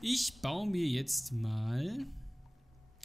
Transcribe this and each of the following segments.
Ich baue mir jetzt mal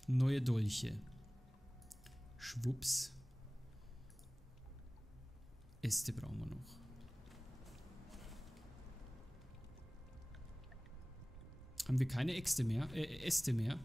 neue Dolche. Schwupps. Äste brauchen wir noch. Haben wir keine Äxte mehr? Äh, Äste mehr?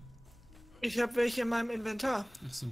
Ich habe welche in meinem Inventar. Ach so.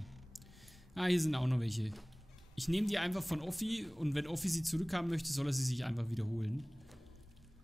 Ah, hier sind auch noch welche. Ich nehme die einfach von Offi und wenn Offi sie zurückhaben möchte, soll er sie sich einfach wiederholen.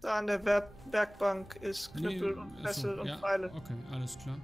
Da an der Werk Werkbank ist Knüppel Nee, und Fessel und ja, Pfeile. Okay, alles klar.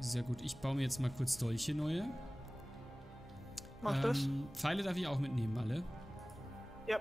Sehr gut. Ich baue mir jetzt mal kurz Dolche neue. Mach das. Ähm, Pfeile darf ich auch mitnehmen, alle. Ja.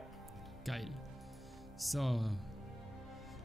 Geil. So.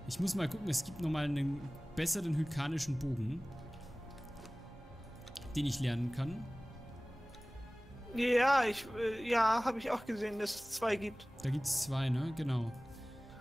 Ich muss mal gucken, es gibt nochmal einen besseren hykanischen Bogen. Den ich lernen kann. Ja, ich, äh, ja, habe ich auch gesehen, dass es zwei gibt. Da gibt es zwei, ne? Genau.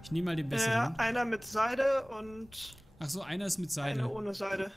Ich nehme mal den Äh, besseren. einer mit Seide und Ach so, einer ist mit Seide. einer ohne Seide.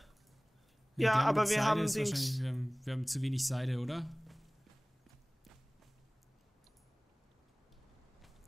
Ja, Ja, aber wir haben Dings. Wir haben, wir haben zu wenig Seide, oder?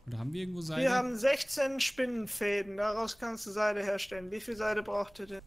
Oder haben wir irgendwo Seide? Wir haben 16 Spinnenfäden, daraus kannst du Seide herstellen. Wie viel Seide braucht ihr denn?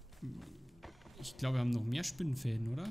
Ich glaube, wir haben noch mehr Spinnenfäden, oder?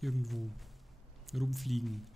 Irgendwo. Rumfliegen.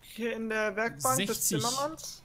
Hier in der Werkbank des 60. Zimmermanns?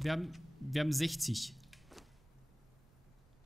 Wir haben, wir haben 60.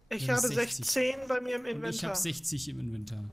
Ich habe 60. 16 bei mir im Und ich Inventar. habe 60 im Inventar.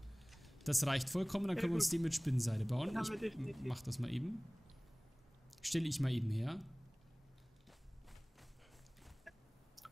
Das reicht vollkommen, dann können wir uns den mit Spinnenseide bauen. Ich mach das mal eben. Stelle ich mal eben her.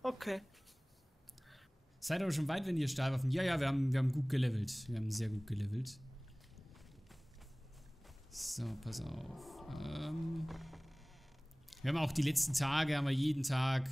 Okay. Seid aber schon weit, wenn ihr Stahlwaffen. Ja, ja, wir haben, wir haben gut gelevelt. Wir haben sehr gut gelevelt. So, pass auf. Ähm, wir haben auch die letzten Tage, haben wir jeden Tag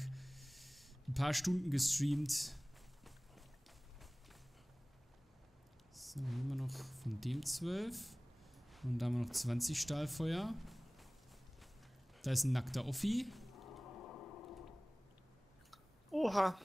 ein paar Stunden gestreamt. So, nehmen wir noch von dem 12. Und da haben wir noch 20 Stahlfeuer. Da ist ein nackter Offi. Oha.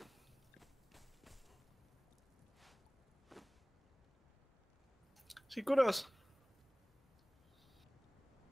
Sieht gut aus.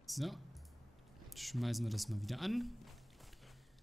So. Schmeißen wir das mal wieder an.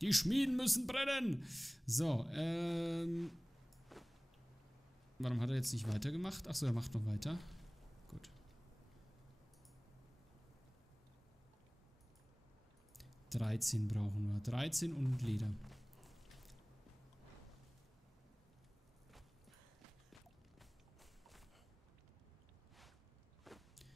Die Schmieden müssen brennen. So, ähm. Warum hat er jetzt nicht weitergemacht? Achso, er macht noch weiter. Gut. Dreizehn brauchen wir. 13 und Leder.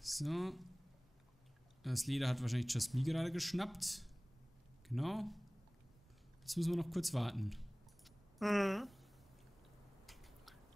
So. Das Leder hat wahrscheinlich Jasmine gerade geschnappt. Genau. Jetzt müssen wir noch kurz warten. Mhm.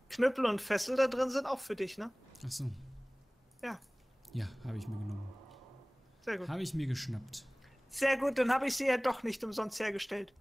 Knüppel und Fessel da drin sind auch für dich, ne? Achso. Ja, Ja, habe ich mir genommen. sehr gut. Habe ich mir geschnappt. Sehr gut, dann habe ich sie ja doch nicht umsonst hergestellt.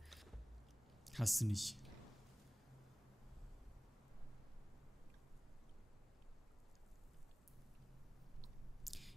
Hast du nicht.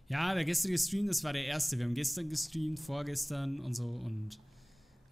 Ja, der gestrige Stream, das war der erste. Wir haben gestern gestreamt, vorgestern und so und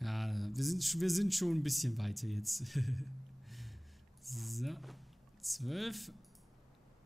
ja, wir sind, wir sind schon ein bisschen weiter jetzt. so, zwölf,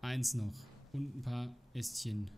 eins noch und ein paar Ästchen.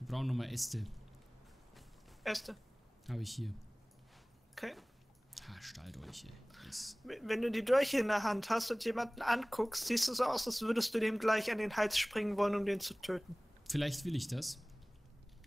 Wir brauchen nochmal Äste. Erste. Habe ich hier. Okay. Stahldolche. Yes. Wenn du die Dolche in der Hand hast und jemanden anguckst, siehst du so aus, als würdest du dem gleich an den Hals springen wollen, um den zu töten. Vielleicht will ich das.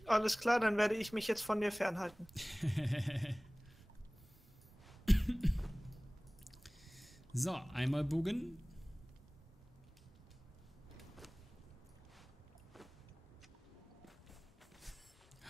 Alles klar, dann werde ich mich jetzt von dir fernhalten. So, einmal Bogen.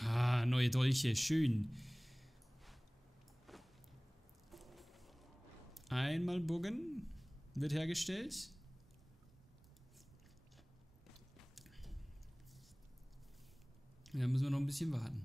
Ah, neue Dolche, schön. Einmal Bogen wird hergestellt. Da müssen wir noch ein bisschen warten.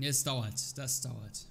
Es dauert, das dauert.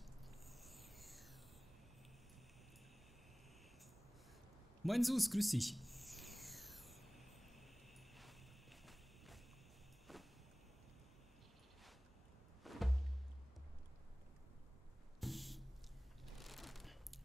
Moin Sus, grüß dich.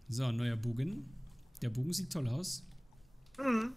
So, neuer Bogen. Der Bogen sieht toll aus. Mhm.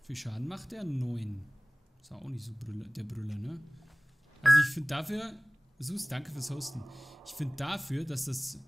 Wie viel Schaden macht der? 9. Ist auch nicht so Brüller, der Brüller, ne? Also ich finde dafür, Sus, danke fürs Hosten. Ich finde dafür, dass das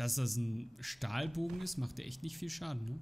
dass das ein Stahlbogen ist, macht der echt nicht viel Schaden, ne?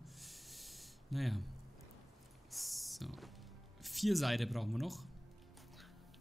Naja. So. Vier Seite brauchen wir noch.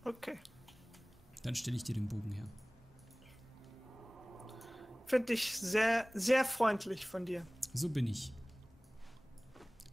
Okay. Dann stelle ich dir den Bogen her. Finde ich sehr, sehr freundlich von dir. So bin ich.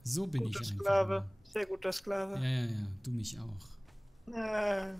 So bin Guter ich einfach. Sklave. Sehr guter Sklave. Ja, ja, ja. Du mich auch. Äh, Äh.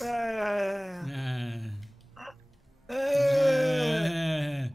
äh, Äh. äh. Äh.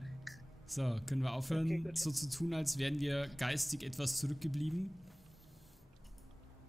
So, können wir aufhören, Okay, so zu tun, als wären wir geistig etwas zurückgeblieben?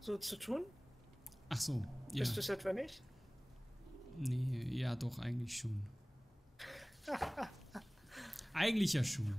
So zu tun? Ach so, ja. Bist du es etwa nicht? Nee, ja, doch, eigentlich schon. Eigentlich ja schon.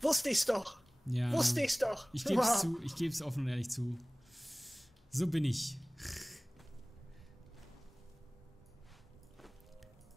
Wusste ich's doch. Ja. Wusste ich's doch. Ich gebe es zu, ich gebe es offen und ehrlich zu. So bin ich.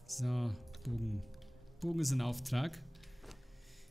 So, Bogen. Bogen ist in Auftrag.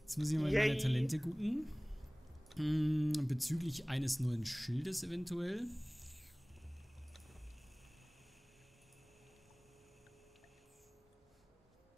Jetzt muss ich mal in meine. Talente gucken. Hm, bezüglich eines neuen Schildes eventuell.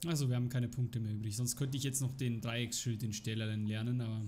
Also, wir haben keine Punkte mehr übrig. Sonst könnte ich jetzt noch den Dreiecksschild, den Stählernen lernen, aber...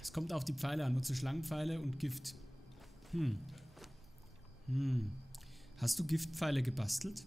Es kommt auf die Pfeile an. Nutze Schlangenpfeile und Gift. Hm. Hm. Hast du Giftpfeile gebastelt?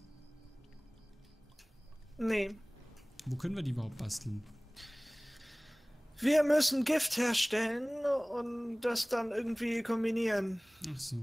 Nee. Wo können wir die überhaupt basteln? Wir müssen Gift herstellen und das dann irgendwie kombinieren. Ach so.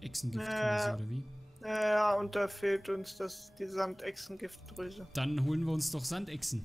Echsengift Ja. oder wie? Ja, und da fehlt uns das, die Sandechsengiftdrüse. Dann holen wir uns doch Sandechsen.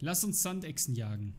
Lass uns Sandechsen jagen.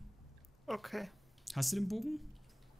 Okay. Hast du den Bogen?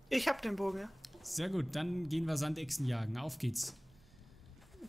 Ich hab den Bogen, ja. Sehr gut, dann gehen wir Sandechsen jagen. Auf geht's.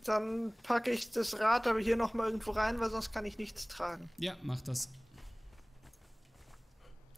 Dann packe ich das Rad aber hier nochmal irgendwo rein, weil sonst kann ich nichts tragen. Ja, mach das.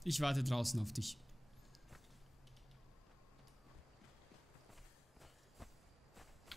Ich warte draußen auf dich.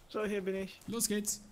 So, hier bin ich. Los geht's.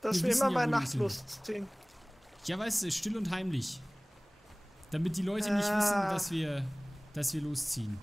Das Wir immer ja, wo wir sind. Ja, weißt du, still und heimlich. Damit die Leute nicht Ah. wissen, dass wir, dass wir losziehen.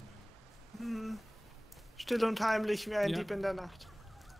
Still und heimlich wie ein Ja. Dieb in der Nacht.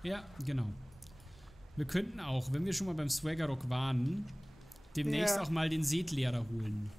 Ja, genau. Wir könnten auch, wenn wir schon mal beim Swaggerrock waren, demnächst Ja. auch mal den Seetlehrer holen.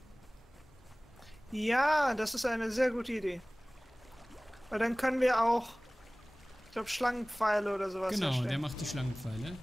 Ja, das ist eine sehr gute Idee. Weil dann können wir auch, ich glaube, Schlangenpfeile oder sowas genau, der herstellen. macht die Schlangenpfeile.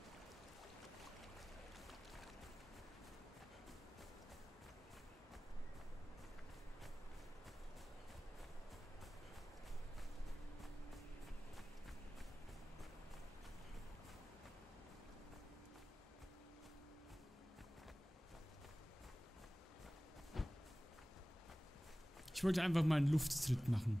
Ich wollte einfach mal einen Lufttritt machen.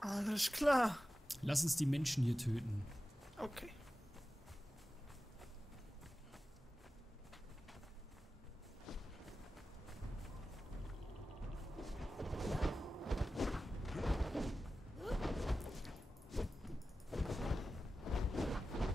Alles klar. Lass uns die Menschen hier töten. Okay.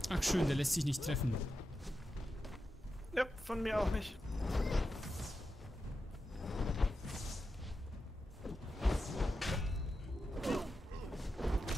Ach schön, der lässt sich nicht treffen. Ja, von mir auch nicht.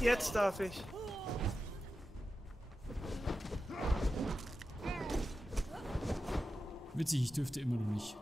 Jetzt darf ich. Witzig, ich dürfte immer noch nicht.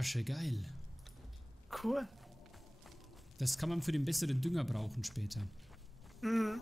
Rohasche, geil. Cool. Das kann man für den besseren Dünger brauchen später. Mhm.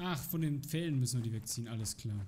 Ach, von den Pfählen müssen wir die wegziehen, alles klar.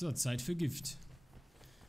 So, Zeit für Gift.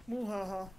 Muhaha.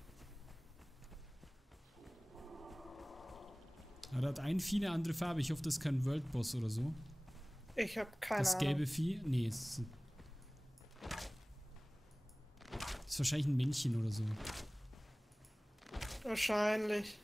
Da hat ein Vieh eine andere Farbe. Ich hoffe, das ist kein World Boss oder so. Ich habe keine das Ahnung. gelbe Vieh. Nee, es ist, ist wahrscheinlich ein Männchen oder so. Wahrscheinlich.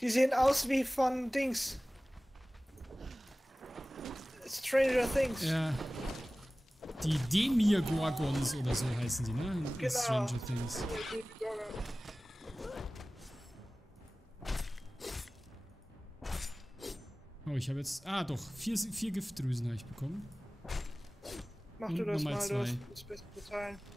Die sehen aus wie von Dings. Stranger Things. Ja. Die Demir-Gorgons oder so heißen die, ne? In Genau. Stranger Things. Oh, ich habe jetzt. Ah, doch. Vier, vier Giftdrüsen habe ich bekommen. Mach Und du das mal, zwei. das.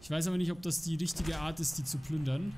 Ich weiß aber nicht, ob das die richtige Art ist, die zu plündern.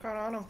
Keine Ahnung.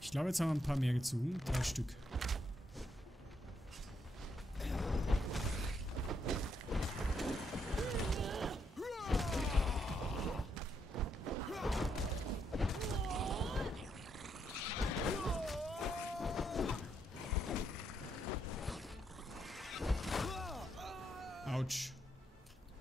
Ich glaube, jetzt haben wir ein paar mehr gezogen. Drei Stück.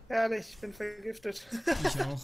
Ehrlich, ich bin vergiftet. Ich auch.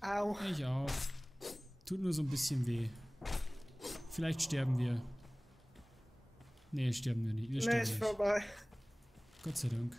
Au. Ich auch. Tut nur so ein bisschen weh. Vielleicht sterben wir. Nee, sterben wir nicht. Wir Nee, sterben ist nicht. vorbei. Gott sei Dank.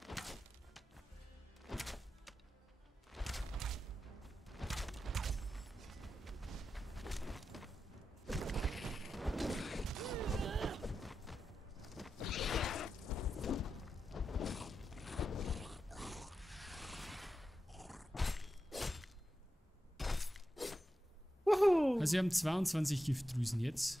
Also wir haben 22 Giftdrüsen jetzt.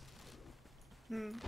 Hm.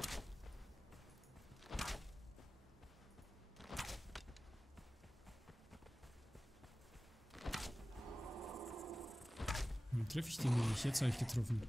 Warum treffe ich den nicht? Jetzt habe ich getroffen.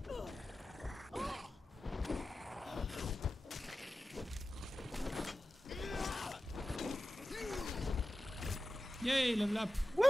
Yay, Level up. Woo.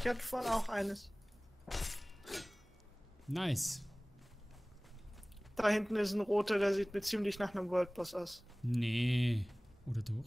Ich hatte vorhin auch eines. Nice. Da hinten ist ein roter, der sieht mir ziemlich nach einem World Boss aus. Nee. Oder doch?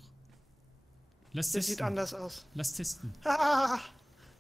Lass Der testen. sieht anders aus. Lass testen. Ah,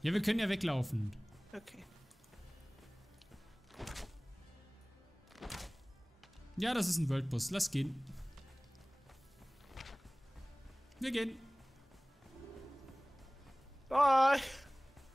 Ja, wir können ja weglaufen. okay. Ja, das ist ein World Boss. Lass gehen. Wir gehen. Bye.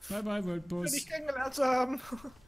Bye bye, World Schön, Boss. dich kennengelernt zu haben.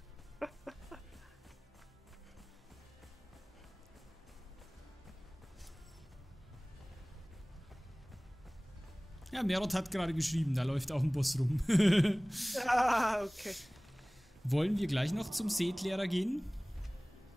Ja, Merot hat gerade geschrieben, da läuft auch ein Boss rum. Ah, okay. Wollen wir gleich noch zum Seetlehrer gehen?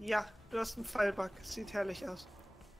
Ja, du hast einen Fallbug. Sieht herrlich aus.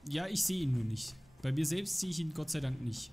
Ja, ich sehe ihn nur nicht. Bei mir selbst sehe ich ihn Gott sei Dank nicht.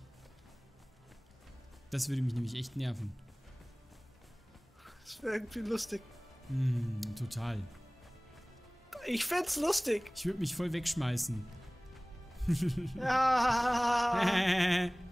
Das würde mich nämlich echt nerven. Das wäre irgendwie lustig. Hm, total. Ich find's lustig. Ich würde mich voll wegschmeißen. Ja.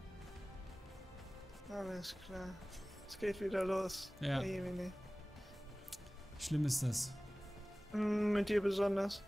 Alles klar. Es geht wieder los. Ja. Ey, nee. Schlimm ist das. Hm, mit dir besonders.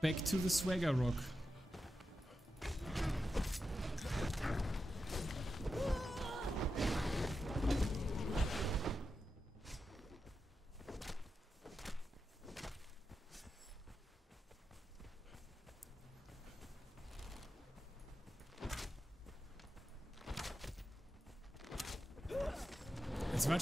Back to the Swagger Rock.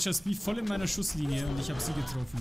Just Bee voll in meiner Schusslinie und ich habe sie getroffen.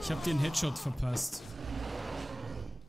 Ich habe den Headshot verpasst.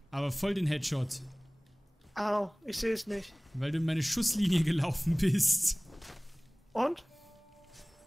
Aber voll den Headshot. Au, ich sehe es nicht. Weil du in meine Schusslinie gelaufen bist. Und?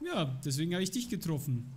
Ja, deswegen habe ich dich getroffen.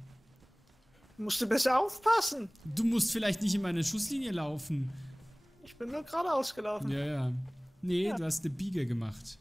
Musst du besser aufpassen. Du musst vielleicht nicht in meine Schusslinie laufen. Ich bin nur geradeaus gelaufen. Ja, ja. Nee, Ja. du hast eine Biege gemacht.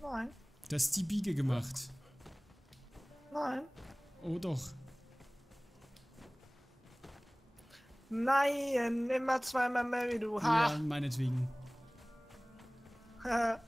Nein, Du hast die Biege gemacht. Nein. Oh doch. Nein, immer zweimal mehr wie du. Ja, Ha. meinetwegen. Ha.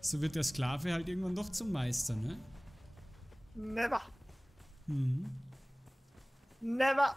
So wird der Sklave halt irgendwann doch zum Meister, ne? Never. Mhm. Never.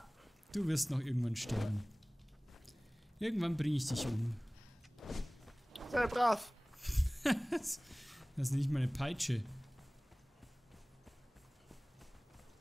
Du wirst noch irgendwann sterben. Irgendwann bringe ich dich um. Sei brav. das ist nicht meine Peitsche.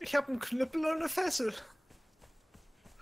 Ich habe einen Knüppel und eine Fessel.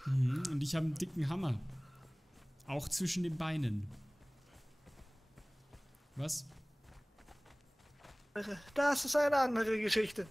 Mhm. Und ich habe einen dicken Hammer. Auch zwischen den Beinen. Was? Das ist eine andere Geschichte.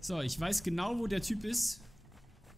So, ich weiß genau, wo der Typ ist.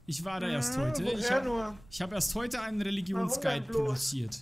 Ich war da erst Hm, heute. woher Ich habe hab erst heute einen Religionsguide produziert.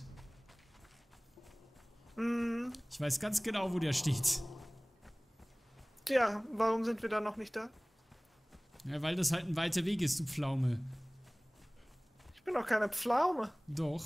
Hm, Ich weiß ganz genau, wo der steht. tja, warum sind wir da noch nicht da? Ja, weil das halt ein weiter Weg ist, du Pflaume. Ich bin doch keine Pflaume. Doch.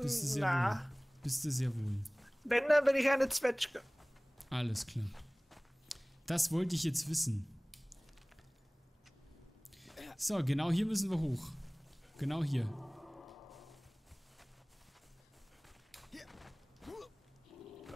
Bist du sehr Na, wohl. Bist du sehr wohl. wenn, dann bin ich eine Zwetschge. Alles klar. Das wollte ich jetzt wissen. So, genau hier müssen wir hoch. Genau hier.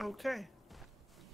Okay.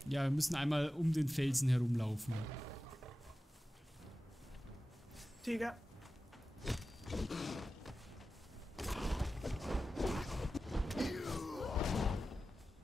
Ja, wir müssen einmal um den Felsen herumlaufen. Tiger.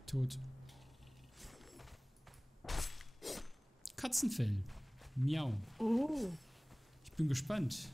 Tot. Katzenfell. Miau. Uh. Ich bin gespannt.